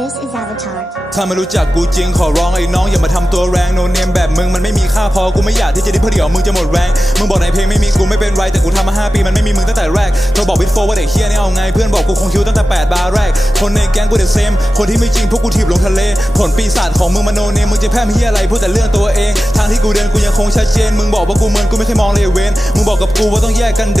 This is Avatar. ถ้าไม่รู้จักกูจริงขอร้องไอ้น้องอย่ามาทำตัวแรงโนเนมแบบมึงมันไม่มีค่าพอกูไม่อยากที่จะได้เพราะเดี๋ยวมึงจะหมดแรงมึงบอกในเพลงไม่มีกูไม่เป็นไรแต่กูทำมา 5 ปีมันไม่มีมึงตั้งแต่แรกเธอบอกวิดโฟว่าเด็กเฮียนี่เอาไงเพื่อนบอกกูคงคิวตั้งแต่ 8 บาร์แรก คนในแก๊งกูเด็กเซม คนที่ไม่จริงพวกกูถีบลงทะเล ผลปีศาจของมึงมาโนเนมมึงจะแพร่เฮียอะไรพูดแต่เรื่องตัวเอง ทางที่กูเดินกูยังคงชัดเจน มึงบอกว่ากูเหมือนกูไม่เคยมองเลยเว้นมึงบอกกับกูว่าต้องแยกกันเ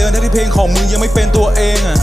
ดินทั้งที่เพลงของมึงยังไม่เป็นตัวเองอะ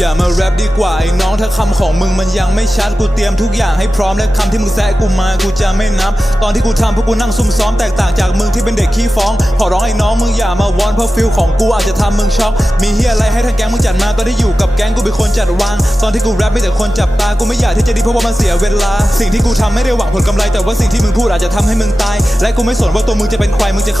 อย่ามาแรปดีกว่าไอ้น้องถ้าคำของมึงมันยังไม่ชัดกูเตรียมทุกอย่างให้พร้อมและคำที่มึงแซะกูมากูจะไม่นับ ตอนที่กูทำพวกกูนั่งซุ่มซ้อมแตกต่างจากมึงที่เป็นเด็กขี้ฟ้อง ขอร้องไอ้น้องมึงอย่ามาวอนเพราะฟิลของกูอาจจะทำมึงช็อก มีเฮียอะไรให้ทางแก๊งมึงจัดมาตอนที่อยู่กับแก๊งกูเป็นคนจัดวาง ตอนที่กูแรปไม่แต่คนจับตากูไม่อยากที่จะดีเพราะว่ามันเสียเวลา สิ่งที่กูทำไม่ได้หวังผลกำไรแต่ว่าสิ่งที่มึงพูดอาจจะทำให้มึงตาย และกูไม่สนว่าตัวมึงจะเป็นใครมึงจะเ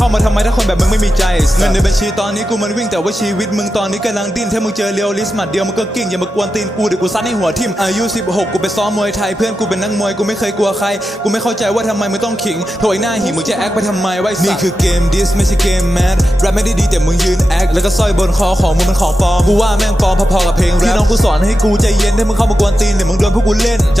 ข้ามาทำไมถ้าคนแบบมึงไม่มีใจเงินในบัญชีตอนนี้กูมันวิ่งแต่ว่าชีวิตมึงตอนนี้กำลังดิ้นถ้ามึงเจอเรียวลิสต์หมัดเดียวมึงก็กิ้งอย่ามากวนตีนกูเดี๋ยวกูซัดให้หัวทิ่มอายุ 16 กูไปซ้อมมวยไทยเพื่อนกูเป็นนักมวยกูไม่เคยกลัวใคร กูไม่เข้าใจว่าทำไมมึงต้องขิงโถยหน้าหิงมึงจะแอคไปทำไมไว้นี่คือเกมดิสไม่ใช่เกมแมทแรปไม่ได้ดีแต่มึงยืนแอคแล้วก็สร้อยบนคอของมึงมันของปลอมกูว่าแม่งปลอมพอๆกับเพลงแรปที่น้องกูสอนให้กูใจเย็นถ้ามึงเข้ามากวนตีนเดี๋ยวมึงโดนพวกกูเล่นจ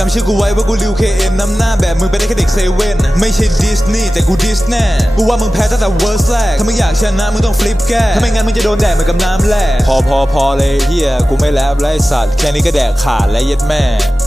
ำชื่อกูไว้ว่ากูริวเคเอ็มนำหน้าแบบมึงไปได้แค่เด็กเซเว่นไม่ใช่ดิสนีย์แต่กูดิสแน่กูว่ามึงแพ้ตั้งแต่เวอร์สแรกถ้ามึงอยากชนะมึงต้องฟลิปแก้ถ้าไม่งั้นมึงจะโดนแดดเหมือนกับน้ำแร่พอพอพอเลยเฮียกูไม่แลบไล่สัตว์แค่นี้ก็แดกขาดและเย็ดแม่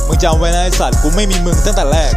มึงจำไว้นะไอสัตว์กูไม่มีมึงตั้งแต่แรก